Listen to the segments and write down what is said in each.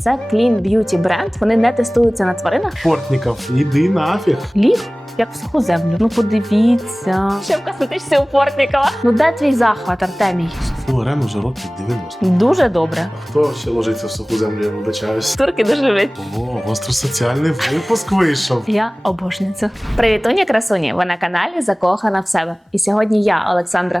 Це Clean Beauty бренд. Вони не тестуються на тваринах. Портников, іди нафіг. Ліг як в суху землю. Ну подивіться. Ще в косметичці у Портнікова. Ну де твій захват, Артемій? Лорен уже років 90. Дуже добре. А хто ще ложиться в суху землю, я вибачаюсь? Турки дуже люблять. О, гостросоціальний випуск вийшов. Я обожнюю це. Привітуні, красуні! Ви на каналі Закохана в себе. І сьогодні я, Олександра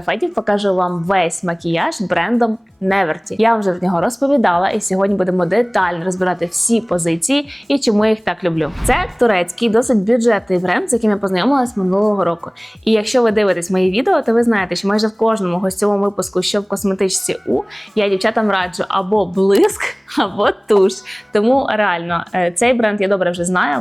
Федів, покажу вам весь макіяж брендом Неверті. Я вже в нього розповідала, і сьогодні будемо детально розбирати всі позиції і чому я їх так люблю. Це турецький, досить бюджетний бренд, з яким я познайомилась минулого року. І якщо ви дивитесь мої відео, то ви знаєте, що майже в кожному гостьовому випуску, що в косметичці у, я дівчатам раджу або блиск, або туш. Тому реально е, цей бренд я добре вже знаю.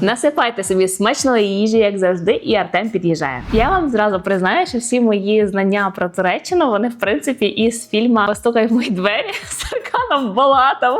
Насипайте собі смачної їжі, як завжди, і Артем під'їжджає. Я вам зразу признаю, що всі мої знання про Туреччину вони в принципі із фільму Постукай в мої двері з Арканом Балатом.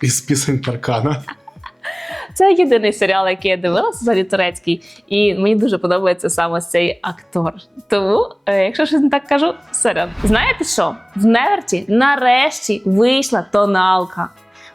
Із пісень Таркана. Це єдиний серіал, який я дивилася взагалі турецький, і мені дуже подобається саме цей актор. Тому, е, якщо щось не так кажу, сорян. Знаєте що? В Неверті нарешті вийшла тоналка.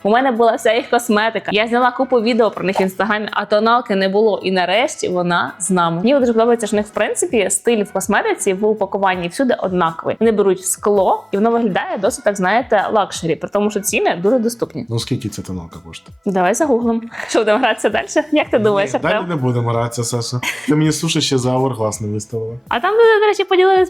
У мене була вся їх косметика. Я зняла купу відео про них в інстаграмі, а тоналки не було. І нарешті вона з нами. Мені дуже подобається, що в них в принципі стиль в косметиці в упакуванні всюди однаковий. Вони беруть скло, і воно виглядає досить, так знаєте, лакшері, при тому, що ціни дуже доступні. Ну скільки ця тоналка коштує? Давай загуглим. Що будемо гратися далі? Як ти думаєш, Ні, далі не будемо гратися, Саша. Ти мені суші ще за Hourglass не виставила. А там люди, до речі, поділились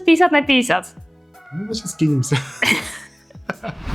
50 на 50. Ну, значить, скинемося.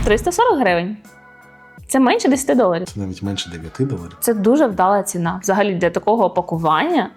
340 гривень. Це менше 10 доларів. Це навіть менше 9 доларів. Це дуже вдала ціна. Взагалі для такого опакування.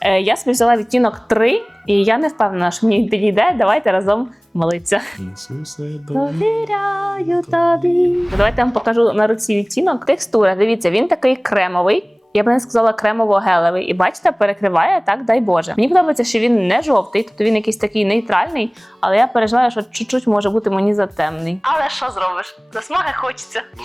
Е, я собі взяла відтінок 3, і я не впевнена, що мені підійде. Давайте разом молитися. Ісусе, Довіряю тобі. Давайте я вам покажу на руці відтінок. Текстура. Дивіться, він такий кремовий. Я б не сказала кремово-гелевий. І бачите, перекриває так, дай Боже. Мені подобається, що він не жовтий, тобто він якийсь такий нейтральний, але я переживаю, що чуть-чуть може бути мені затемний. Але що зробиш? Засмаги хочеться. Ну,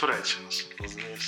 Туреччина.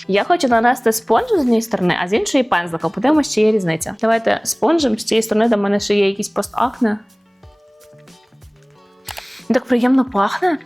Я хочу нанести спонж з однієї сторони, а з іншої пензлика. Подивимося, чи є різниця. Давайте спонжем з цієї сторони до мене ще є якийсь постакне. Так приємно пахне.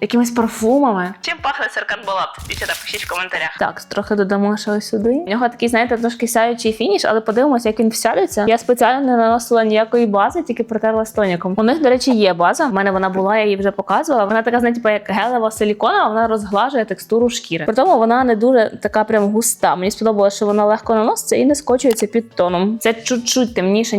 Якимись парфумами. Чим пахне Серкан Балат? Дівчата, пишіть в коментарях. Так, трохи додамо ще ось сюди. У нього такий, знаєте, трошки сяючий фініш, але подивимося, як він всядеться. Я спеціально не наносила ніякої бази, тільки протерла з тоніком. У них, до речі, є база. У мене вона була, я її вже показувала. Вона така, знаєте, типу, як гелева силікона, вона розглажує текстуру шкіри. При тому вона не дуже така прям густа. Мені сподобалося, що вона легко наноситься і не скочується під тоном. Це чуть-чуть темніше,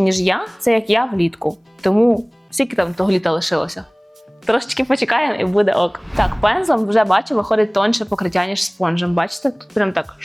ніж я. Це як я влітку. Тому скільки там того літа лишилося? Трошечки почекаємо і буде ок. Так, пензлем вже бачу, виходить тонше покриття, ніж спонжем. Бачите, тут прям так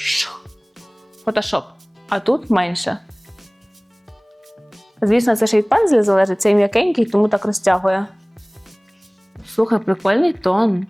фотошоп. А тут менше. Звісно, це ще від пензля залежить, цей м'якенький, тому так розтягує. Слухай, прикольний тон.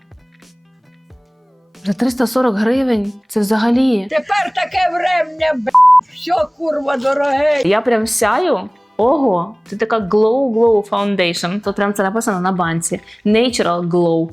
За 340 гривень. Це взагалі. Тепер таке врем'я, б***, все курва дороге. Я прям сяю. Ого, це така Glow Glow Foundation. Тут прям це написано на банці. Natural Glow.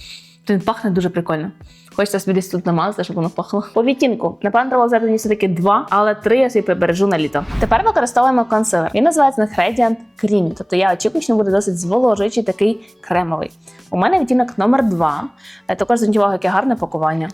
Він пахне дуже прикольно. Хочеться собі десь тут намазати, щоб воно пахло. По відтінку. Напевно, треба взяти мені все-таки два, але три я собі прибережу на літо. Тепер використовуємо консилер. Він називається Gradient Creamy. Тобто я очікую, що він буде досить зволожуючий, такий кремовий. У мене відтінок номер два. Е, Також зверніть увагу, яке гарне пакування.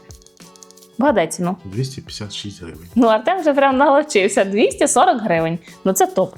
Вгадай ціну. 256 гривень. Ну, Артем вже прям наловчився. 240 гривень. Ну це топ.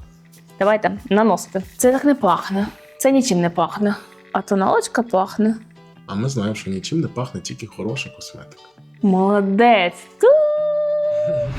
Давайте наносити. Це так не пахне. Це нічим не пахне. А тоналочка пахне. А ми знаємо, що нічим не пахне, тільки хороша косметика. Молодець.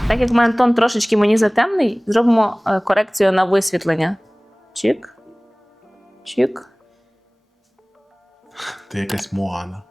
Так як в мене тон трошечки мені затемний, зробимо е, корекцію на висвітлення. Чик. Чик. Ти якась Моана.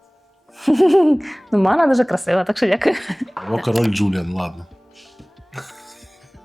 Ну, мана дуже красива, так що дякую. Або король Джуліан, ладно.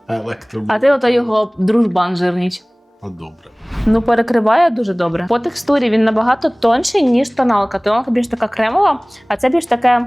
Електро. А ти ото його дружбан жирніч. О, добре. Ну, перекриває дуже добре. По текстурі він набагато тонший, ніж тоналка. Тоналка більш така кремова, а це більш таке,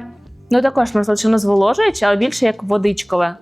ну також що зволожуюче, але більше як водичкове.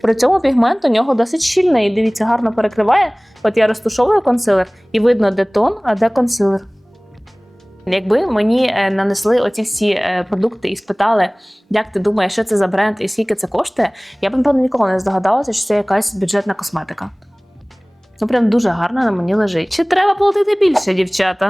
При цьому пігмент у нього досить щільний і дивіться, гарно перекриває. От я розтушовую консилер, і видно, де тон, а де консилер. Якби мені е, нанесли оці всі е, продукти і спитали, як ти думаєш, що це за бренд і скільки це коштує, я б, напевно, ніколи не здогадалася, що це якась бюджетна косметика. Ну, прям дуже гарно на мені лежить. Чи треба платити більше, дівчата?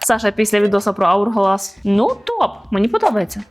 Саша після відоса про Hourglass. Ну, топ, мені подобається.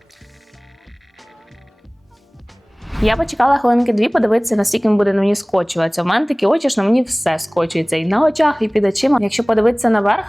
Я почекала хвилинки дві, подивитися, наскільки він буде на мені скочуватися. У мене такі очі, що на мені все скочується і на очах, і під очима. Якщо подивитися наверх,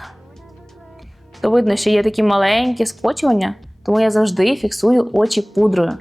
то видно, що є такі маленькі скочування, тому я завжди фіксую очі пудрою.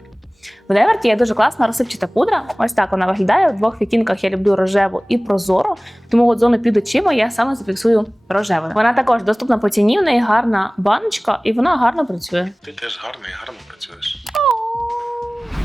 В Неверті є дуже класна розсипчата пудра. Ось так вона виглядає. В двох відтінках я люблю рожеву і прозору. Тому от зону під очима я саме зафіксую рожевою. Вона також доступна по ціні, в неї гарна баночка, і вона гарно працює. Ти теж гарно і гарно працюєш.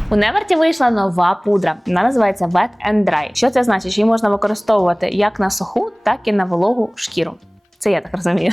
У Неверті вийшла нова пудра. Вона називається Wet and Dry. Що це значить? Що її можна використовувати як на суху, так і на вологу шкіру. Це я так розумію.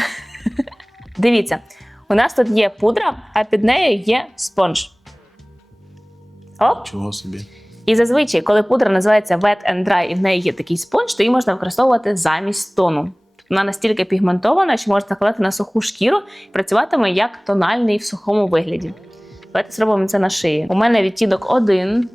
Дивіться, у нас тут є пудра, а під нею є спонж. Оп! Чого собі? І зазвичай, коли пудра називається Wet and Dry і в неї є такий спонж, то її можна використовувати замість тону. Вона настільки пігментована, що можна накладати на суху шкіру і працюватиме як тональний в сухому вигляді. Давайте зробимо це на шиї. У мене відтінок один.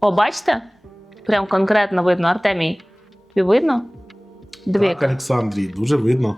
О, бачите? Прям конкретно видно, Артемій. Тобі видно? Диви, Так, Олександрій, дуже видно.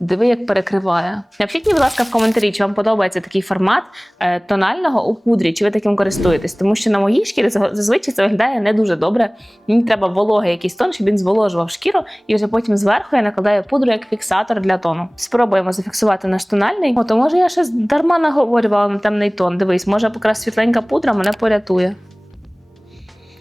Диви, як перекриває. Напишіть, будь ласка, в коментарі, чи вам подобається такий формат е, тонального у пудрі, чи ви таким користуєтесь. Тому що на моїй шкірі зазвичай це виглядає не дуже добре. Мені треба вологий якийсь тон, щоб він зволожував шкіру, і вже потім зверху я накладаю пудру як фіксатор для тону. Спробуємо зафіксувати наш тональний. О, то може я щось дарма наговорювала на темний тон. Дивись, може якраз світленька пудра мене порятує.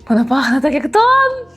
Вона пахне так, як тон.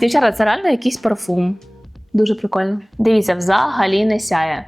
Дівчата, це реально якийсь парфум. Дуже прикольно. Дивіться, взагалі не сяє.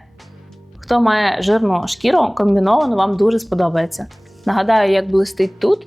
Хто має жирну шкіру, комбіновано вам дуже сподобається. Нагадаю, як блистить тут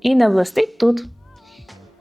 і не блистить тут.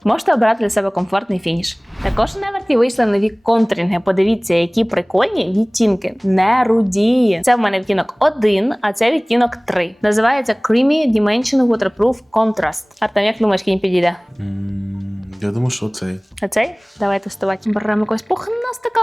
Можете обрати для себе комфортний фініш. Також у Неверті вийшли нові контуринги. Подивіться, які прикольні відтінки. Не рудії. Це в мене відтінок 1, а це відтінок 3. Називається Creamy Dimension Waterproof Contrast. Артем, як думаєш, який підійде? М, Я думаю, що цей. А цей? Давай тестувати. Беремо якогось пухнастика.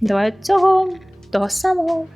Давай цього, того самого.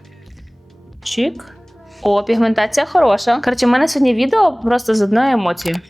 Чик. О, пігментація хороша. Коротше, в мене сьогодні відео просто з одною емоцією.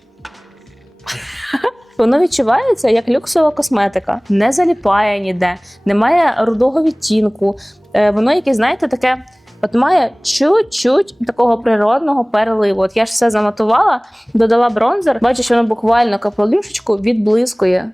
Воно відчувається як люксова косметика, не заліпає ніде, немає рудого відтінку. Е, Воно якесь, знаєте, таке. От має чуть-чуть такого природного переливу. От я ж все заматувала, додала бронзер. Бачиш, воно буквально капелюшечку відблискує.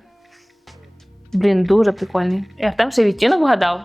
Блін, дуже прикольний. Я там ще відтінок вгадав.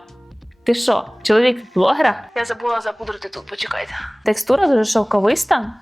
Ти що, чоловік блогера? Я забула запудрити тут, почекайте. Текстура дуже шовковиста.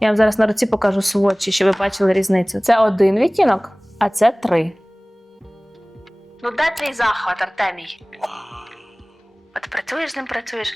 Я вам зараз на руці покажу сводчі, щоб ви бачили різницю. Це один відтінок, а це три. Ну, де твій захват, Артемій? От працюєш з ним, працюєш,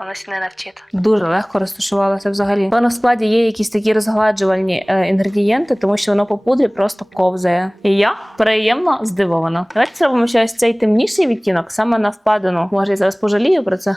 воно ще не навчить. Дуже легко розташувалося взагалі. Воно в складі є якісь такі розгладжувальні е, інгредієнти, тому що воно по пудрі просто ковзає. І я приємно здивована. Давайте зробимо ще ось цей темніший відтінок, саме на впадину. Може, я зараз пожалію про це.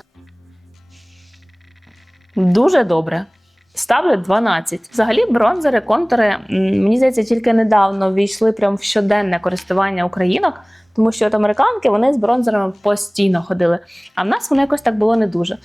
Дуже добре. Ставлю 12. Взагалі, бронзери, контури, мені здається, тільки недавно ввійшли прям в щоденне користування українок, тому що от американки вони з бронзерами постійно ходили. А в нас воно якось так було не дуже.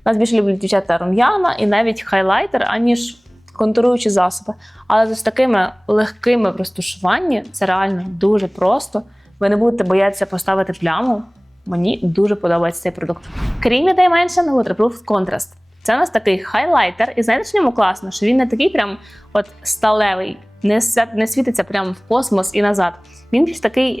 Нас більше люблять дівчата рум'яна і навіть хайлайтер, аніж контуруючі засоби. Але з такими легкими в розташуванні це реально дуже просто. Ви не будете боятися поставити пляму. Мені дуже подобається цей продукт. Creamy Dimension Waterproof Contrast. Це у нас такий хайлайтер, і знаєте, що в класно, що він не такий прям от сталевий, не, не світиться прямо в космос і назад. Він більш такий,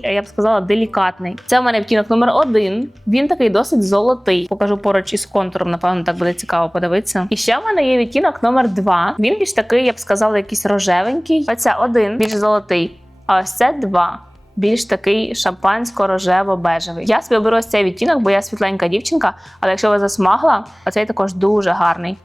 я б сказала, делікатний. Це в мене відтінок номер один. Він такий досить золотий. Покажу поруч із контуром, напевно, так буде цікаво подивитися. І ще в мене є відтінок номер два. Він більш такий, я б сказала, якийсь рожевенький. Оце один, більш золотий. А ось це два. Більш такий шампансько-рожево-бежевий. Я собі беру ось цей відтінок, бо я світленька дівчинка, але якщо ви засмагла, оцей також дуже гарний.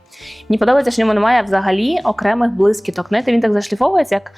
Мені подобається, що в ньому немає взагалі окремих блискіток. Знаєте, він так зашліфовується, як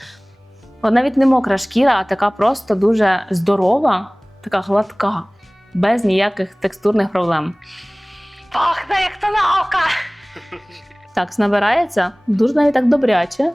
от навіть не мокра шкіра, а така просто дуже здорова, така гладка, без ніяких текстурних проблем. Пахне як тоналка! Так, набирається дуже навіть так добряче.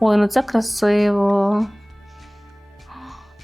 Ой, ну це красиво.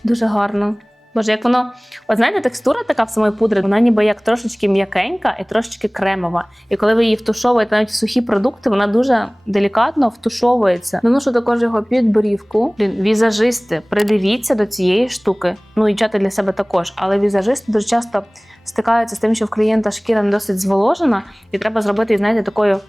Дуже гарно. Боже, як воно. От знаєте, текстура така в самої пудри, вона ніби як трошечки м'якенька і трошечки кремова. І коли ви її втушовуєте навіть в сухі продукти, вона дуже делікатно втушовується. Наношу також його під борівку. Блін, візажисти, придивіться до цієї штуки. Ну і чати для себе також. Але візажисти дуже часто стикаються з тим, що в клієнта шкіра не досить зволожена, і треба зробити, знаєте, такою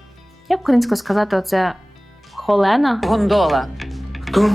Як українською сказати оце холена? Гондола. Хто?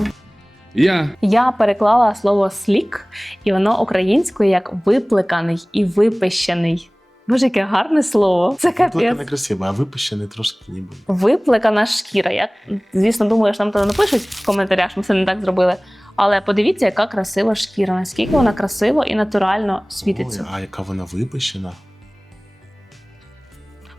Я Я переклала слово слік, і воно українською як виплеканий і випещений. Боже, яке гарне слово. Це капець. красиво, а випущений трошки ніби. Виплекана шкіра. Я, звісно, думаю, що нам то напишуть в коментарях, що ми це не так зробили. Але подивіться, яка красива шкіра, наскільки вона красиво і натурально світиться. Ой, а яка вона випущена?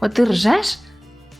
От ти ржеш,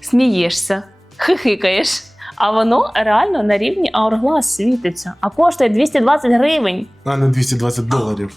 смієшся, хихикаєш, а воно реально на рівні Hourglass світиться, а коштує 220 гривень. А, не 220 доларів.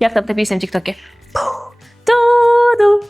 Як там та пісня в Тіктокі? Туду,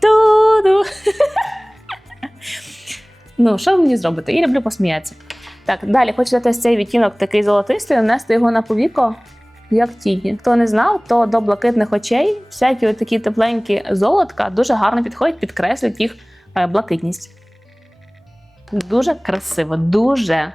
туду. Ну, що ви мені зробите? Я люблю посміятися. Так, далі хочу дати цей відтінок такий золотистий, нанести його на повіко, як тіні. Хто не знав, то до блакитних очей всякі такі тепленькі золотка дуже гарно підходять, підкреслюють їх е, блакитність. Дуже красиво, дуже.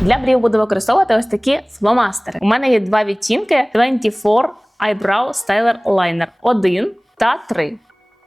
Для брів буду використовувати ось такі фломастери. У мене є два відтінки 24 Eyebrow Styler Liner 1 та 3.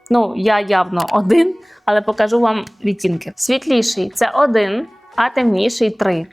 Ну, я явно один, але покажу вам відтінки. Світліший це 1, а темніший 3.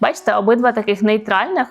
Бачите, обидва таких нейтральних,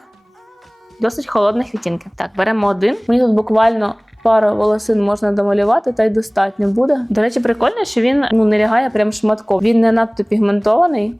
досить холодних відтінки. Так, беремо один. Мені тут буквально пару волосин можна домалювати, та й достатньо буде. До речі, прикольно, що він ну, не лягає прям шматком. Він не надто пігментований.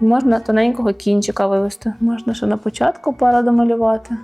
Можна тоненького кінчика вивести. Можна ще на початку пару домалювати.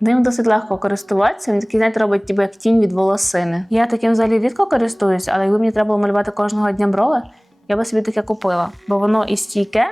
Ним досить легко користуватися. Він такий, знаєте, робить ніби як тінь від волосини. Я таким взагалі рідко користуюсь, але якби мені треба було малювати кожного дня брови, я би собі таке купила, бо воно і стійке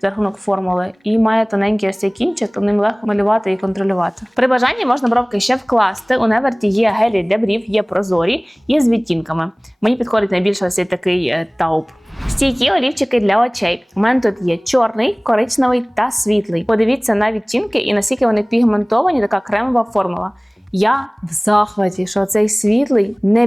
за рахунок формули, і має тоненький ось цей кінчик, то ним легко малювати і контролювати. При бажанні можна бровки ще вкласти. У Неверті є гелі для брів, є прозорі, є з відтінками. Мені підходить найбільше ось цей такий е, тауп. Стійкі олівчики для очей. У мене тут є чорний, коричневий та світлий. Подивіться на відтінки і наскільки вони пігментовані, така кремова формула. Я в захваті, що цей світлий не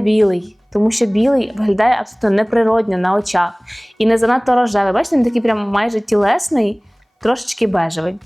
білий, тому що білий виглядає абсолютно неприродньо на очах і не занадто рожевий. Бачите, він такий прям майже тілесний, трошечки бежевий.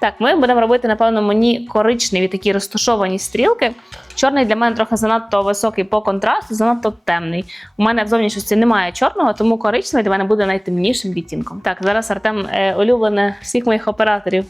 Так, ми будемо робити, напевно, мені коричневі такі розташовані стрілки. Чорний для мене трохи занадто високий по контрасту, занадто темний. У мене в зовнішності немає чорного, тому коричневий для мене буде найтемнішим відтінком. Так, зараз Артем е, улюблене всіх моїх операторів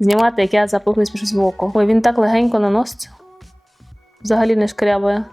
знімати, як я запухлюсь щось в око. Ой, він так легенько наноситься. Взагалі не шкрябає.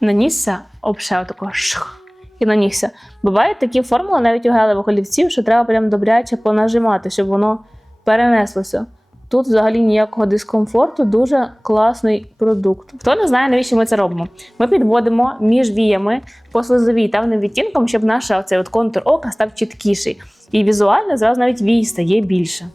Нанісся, обшев такого шх, і нанісся. Бувають такі формули навіть у гелевих олівців, що треба прям добряче понажимати, щоб воно перенеслося. Тут взагалі ніякого дискомфорту, дуже класний продукт. Хто не знає, навіщо ми це робимо? Ми підводимо між віями по слизовій темним відтінком, щоб наш оцей от контур ока став чіткіший. І візуально зразу навіть вій стає більше.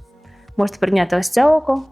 Можете прийняти ось це око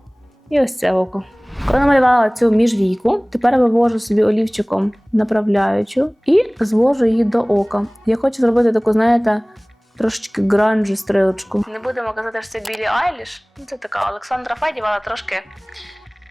і ось це око. Коли намалювала цю міжвійку, тепер вивожу собі олівчиком направляючу і звожу її до ока. Я хочу зробити таку, знаєте, трошечки гранжі стрілочку. Не будемо казати, що це Білі Айліш. Ну, Це така Олександра Федєва, трошки.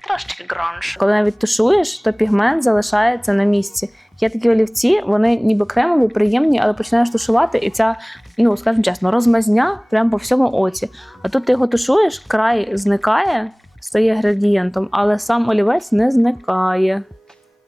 Трошечки гранж. Коли навіть тушуєш, то пігмент залишається на місці. Є такі олівці, вони ніби кремові, приємні, але починаєш тушувати, і ця, ну скажімо чесно, розмазня прямо по всьому оці. А тут ти його тушуєш, край зникає, стає градієнтом, але сам олівець не зникає.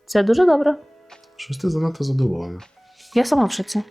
Це дуже добре. Щось ти занадто задоволена. Я сама в шоці.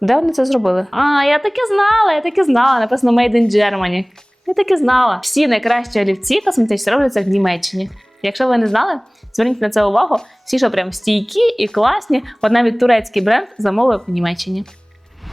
Де вони це зробили? А, я таки знала, я таки знала. Написано Made in Germany. Я таки знала. Всі найкращі олівці косметичні робляться в Німеччині. Якщо ви не знали, зверніть на це увагу. Всі, що прям стійкі і класні, от навіть турецький бренд замовив в Німеччині.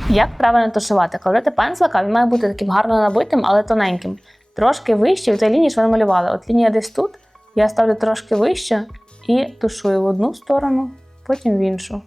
Як правильно тушувати? Кладете пензлика, він має бути таким гарно набитим, але тоненьким. Трошки вище від тієї лінії, що ви намалювали. От лінія десь тут, я ставлю трошки вище і тушую в одну сторону, потім в іншу.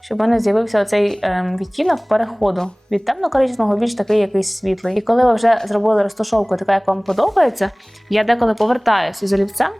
Щоб у мене з'явився цей ем, відтінок переходу від темно-коричневого більш такий якийсь світлий. І коли ви вже зробили розташовку, така як вам подобається, я деколи повертаюся із олівцем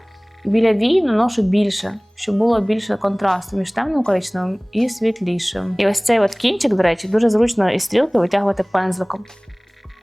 біля вій наношу більше, щоб було більше контрасту між темним коричневим і світлішим. І ось цей от кінчик, до речі, дуже зручно із стрілки витягувати пензликом.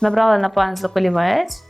Набрали на пензлик олівець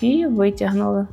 і витягнули.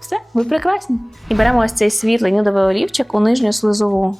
Все, ви прекрасні. І беремо ось цей світлий нюдовий олівчик у нижню слизову.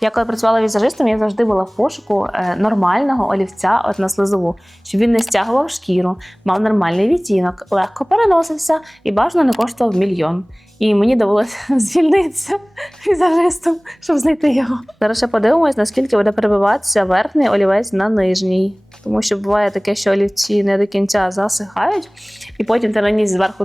Я коли працювала візажистом, я завжди була в пошуку е, нормального олівця от на слизову, щоб він не стягував шкіру, мав нормальний відтінок, легко переносився і бажано не коштував мільйон. І мені довелося звільнитися візажистом, щоб знайти його. Зараз ще подивимось, наскільки буде перебиватися верхній олівець на нижній. Тому що буває таке, що олівці не до кінця засихають, і потім ти наніс зверху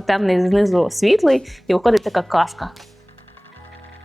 темний, знизу світлий, і виходить така кашка.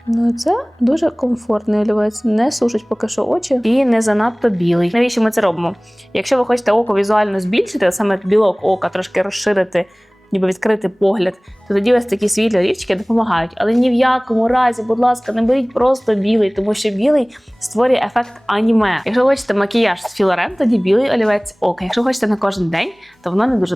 Ну, це дуже комфортний олівець, не сушить поки що очі і не занадто білий. Навіщо ми це робимо? Якщо ви хочете око візуально збільшити, а саме білок ока трошки розширити, ніби відкрити погляд, то тоді ось такі світлі олівчики допомагають. Але ні в якому разі, будь ласка, не беріть просто білий, тому що білий створює ефект аніме. Якщо хочете макіяж з філорен, тоді білий олівець ок. Якщо хочете на кожен день, то воно не дуже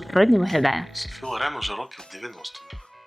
природньо виглядає. Софі Лорен уже років 90.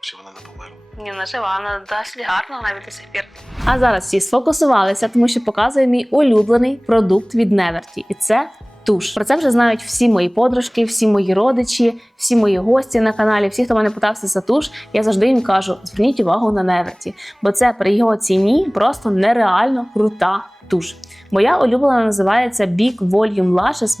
Ще вона не померла. Ні, не жива, вона досить гарно навіть до сих пір. А зараз всі сфокусувалися, тому що показує мій улюблений продукт від Неверті, і це туш. Про це вже знають всі мої подружки, всі мої родичі, всі мої гості на каналі. Всі, хто мене питався за туш, я завжди їм кажу: зверніть увагу на Неверті, бо це при його ціні просто нереально крута туш. Моя улюблена називається Big Volume Lashes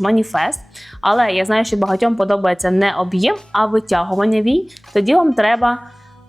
Manifest, але я знаю, що багатьом подобається не об'єм, а витягування вій. Тоді вам треба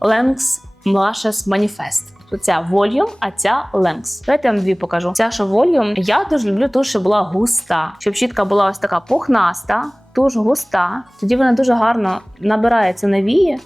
Lengths Lashes Manifest. Тобто Ця Volume, а ця Lengths. Давайте я вам дві покажу. Ця що Volume, я дуже люблю ту, що була густа, щоб щітка була ось така пухнаста, туш густа. Тоді вона дуже гарно набирається на вії,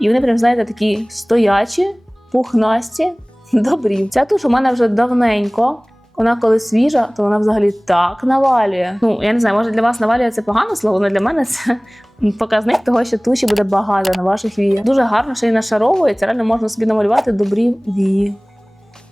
і вони прям, знаєте, такі стоячі, пухнасті, добрі. Ця туш у мене вже давненько. Вона коли свіжа, то вона взагалі так навалює. Ну я не знаю, може для вас навалює це погане слово, але для мене це показник того, що туші буде багато на ваших віях. Дуже гарно, що і нашаровується, реально можна собі намалювати добрі вії.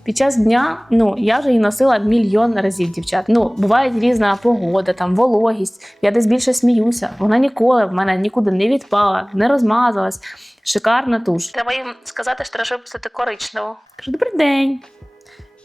Під час дня, ну я вже її носила мільйон разів, дівчат. Ну, буває різна погода, там вологість. Я десь більше сміюся. Вона ніколи в мене нікуди не відпала, не розмазалась. Шикарна туш. Треба їм сказати, що треба випустити коричневу. Кажу, добрий день.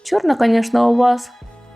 Чорна, звісно, у вас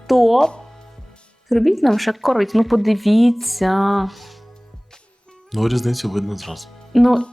топ. Зробіть нам ще корить. Ну подивіться. Ну, різницю видно зразу. Ну.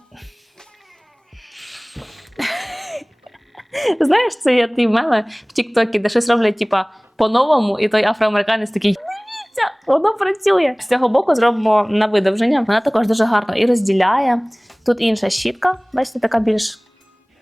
Знаєш, це є ті меми в Тіктокі, де щось роблять, типа, по-новому, і той афроамериканець такий. Дивіться, воно працює. З цього боку зробимо на видовження. Вона також дуже гарно і розділяє. Тут інша щітка, бачите, така більш,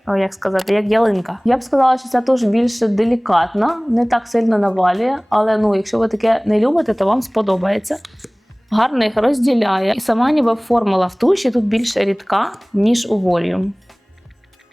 о, як сказати, як ялинка. Я б сказала, що ця теж більш делікатна, не так сильно навалює, але ну, якщо ви таке не любите, то вам сподобається гарно їх розділяє. І сама ніби формула в туші тут більш рідка, ніж у волюм.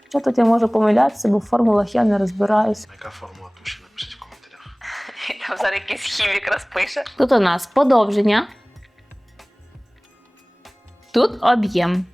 Що тут я можу помилятися, бо в формулах я не розбираюся. Яка формула туші? Напишіть в коментарях. Я зараз якийсь хімік розпише. Тут у нас подовження. Тут об'єм.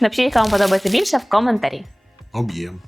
Напишіть, яка вам подобається більше в коментарі. Об'єм.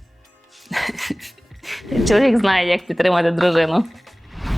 Чоловік знає, як підтримати дружину.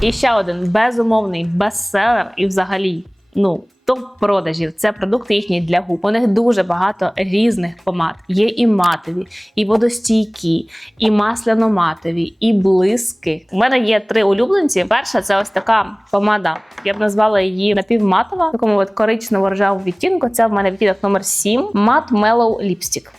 І ще один безумовний бестселер і взагалі, ну, топ продажів. Це продукти їхні для губ. У них дуже багато різних помад. Є і матові, і водостійкі, і масляно-матові, і блиски. У мене є три улюбленці. Перша це ось така помада. Я б назвала її напівматова, в такому от коричнево-рожевому відтінку. Це в мене відтінок номер 7 Matte Mellow Lipstick.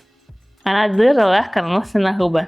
Вона дуже легко наносить на губи.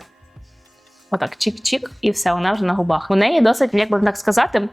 Отак, чик-чик, і все, вона вже на губах. У неї досить, як би так сказати,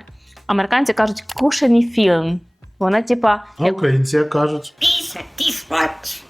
американці кажуть, кушені філм. Вона, типа, А як українці як кажуть. Піса, піспать.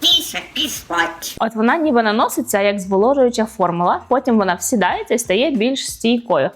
Піса, піспать. от вона ніби наноситься як зволожуюча формула, потім вона всідається і стає більш стійкою.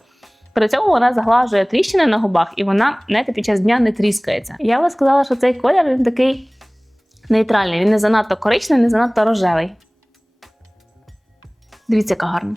При цьому вона заглажує тріщини на губах, і вона знаєте, під час дня не тріскається. Я би сказала, що цей колір він такий нейтральний. Він не занадто коричневий, не занадто рожевий. Дивіться, яка гарна.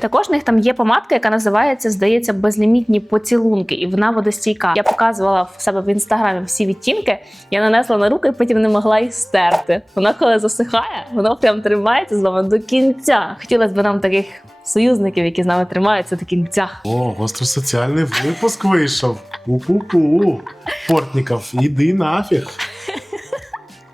Також в них там є помадка, яка називається, здається, безлімітні поцілунки, і вона водостійка. Я показувала в себе в інстаграмі всі відтінки. Я нанесла на руки і потім не могла їх стерти. Вона, коли засихає, воно прям тримається з вами до кінця. Хотілося б нам таких союзників, які з нами тримаються до кінця. О, гостросоціальний випуск вийшов. У-ку-ку. Портніков, іди нафіг.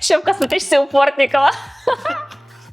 Що в косметичці у Портнікова?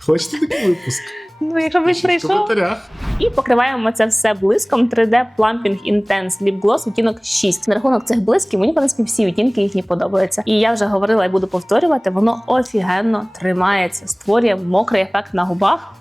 Хочете такий випуск? Ну, якщо він прийшов. коментарях. І покриваємо це все блиском 3D Plumping Intense Lip Gloss відтінок 6. На рахунок цих блисків мені в принципі всі відтінки їхні подобаються. І я вже говорила і буду повторювати, воно офігенно тримається, створює мокрий ефект на губах.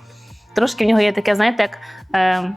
Трошки в нього є таке, знаєте, як е,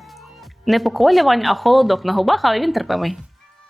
не поколювань, а холодок на губах, але він терпимий.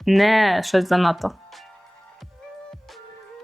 Не щось занадто.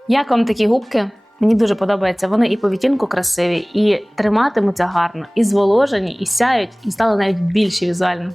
Як вам такі губки? Мені дуже подобається. Вони і по відтінку красиві, і триматимуться гарно, і зволожені, і сяють, і стали навіть більші візуально.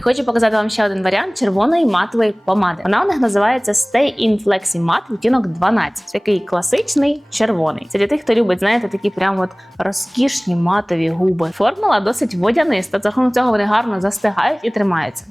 Хочу показати вам ще один варіант червоної матової помади. Вона у них називається Stay in Flexi Matte відтінок 12. Такий класичний червоний. Це для тих, хто любить, знаєте, такі прям от розкішні матові губи. Формула досить водяниста, за рахунок цього вони гарно застигають і тримаються.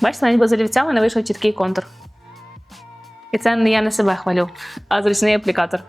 Бачите, навіть без олівця в мене вийшов чіткий контур. І це не я не себе хвалю, а зручний аплікатор.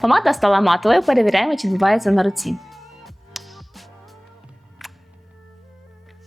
Помада стала матовою, перевіряємо, чи відбувається на руці.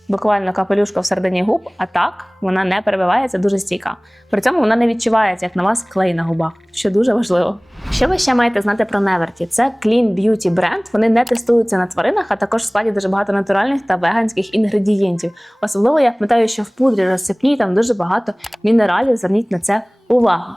Буквально капелюшка всередині губ, а так вона не перебивається дуже стійка. При цьому вона не відчувається, як на вас клей на губах, що дуже важливо. Що ви ще маєте знати про Неверті? Це Clean Beauty бренд. Вони не тестуються на тваринах, а також в складі дуже багато натуральних та веганських інгредієнтів. Особливо я пам'ятаю, що в пудрі розсипній там дуже багато мінералів. Зверніть на це увагу.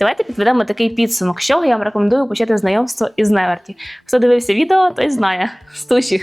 Давайте підведемо такий підсумок, з чого я вам рекомендую почати знайомство із Неверті. Хто дивився відео, той знає. Стуші.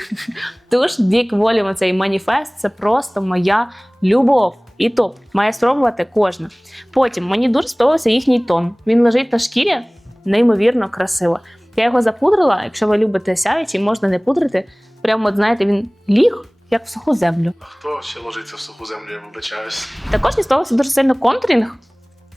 Туш Бік Volume, цей маніфест це просто моя любов. І топ має спробувати кожна. Потім мені дуже сподобався їхній тон. Він лежить на шкірі неймовірно красиво. Я його запудрила. Якщо ви любите сяючий, можна не пудрити. Прямо, от, знаєте, він ліг як в суху землю. Хто ще ложиться в суху землю, я вибачаюсь. Також мені сподобався дуже сильно контурінг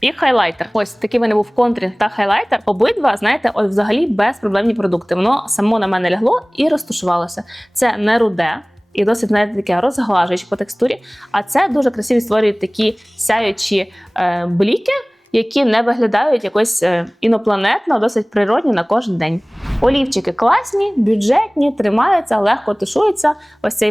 і хайлайтер. Ось такий в мене був контрінг та хайлайтер. Обидва, знаєте, от взагалі безпроблемні продукти. Воно само на мене лягло і розташувалося. Це не руде. І досить знаєте, таке розглажуюче по текстурі. А це дуже красиві створюють такі сяючі е, бліки, які не виглядають якось е, інопланетно, досить природні на кожен день. Олівчики класні, бюджетні, тримаються, легко тушуються. Ось цей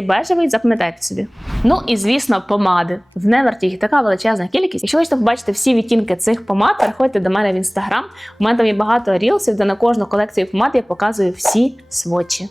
бежевий, запам'ятайте собі. Ну і звісно, помади. В Неверті їх така величезна кількість. Якщо хочете побачити всі відтінки цих помад, переходьте до мене в інстаграм. У мене там є багато рілсів, де на кожну колекцію помад я показую всі свочі.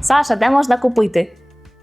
Саша, де можна купити?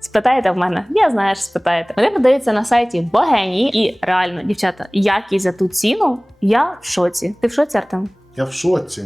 Спитаєте в мене? Я знаю, що спитаєте. Вони продаються на сайті Богенії, і реально, дівчата, якість за ту ціну, я в шоці. Ти в шоці, Артем? Я в шоці.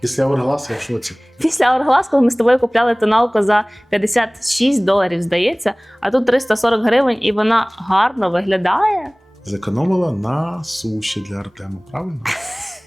Після Оргласа я в шоці. Після Орглас, коли ми з тобою купляли тоналку за 56 доларів, здається, а тут 340 гривень, і вона гарно виглядає. Зекономила на суші для Артема, правильно?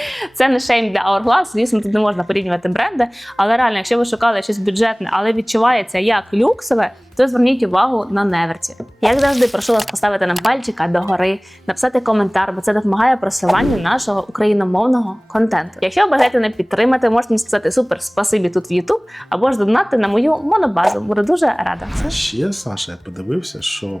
Це не шейм для Hourglass, звісно, тут не можна порівнювати бренди, але реально, якщо ви шукали щось бюджетне, але відчувається як люксове, то зверніть увагу на неверті. Як завжди, прошу вас поставити нам пальчика догори, написати коментар, бо це допомагає просуванню нашого україномовного контенту. Якщо ви бажаєте не підтримати, можете сказати супер спасибі тут в YouTube, або ж донати на мою монобазу. Буду дуже рада. Ще, Саша, я подивився, що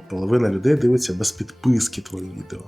половина людей дивиться без підписки твої відео.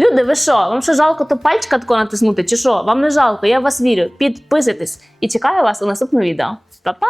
Люди, ви що? Вам що жалко то пальчика тако натиснути? Чи що? Вам не жалко? Я вас вірю. Підписуйтесь і чекаю вас у наступному відео. Па-па!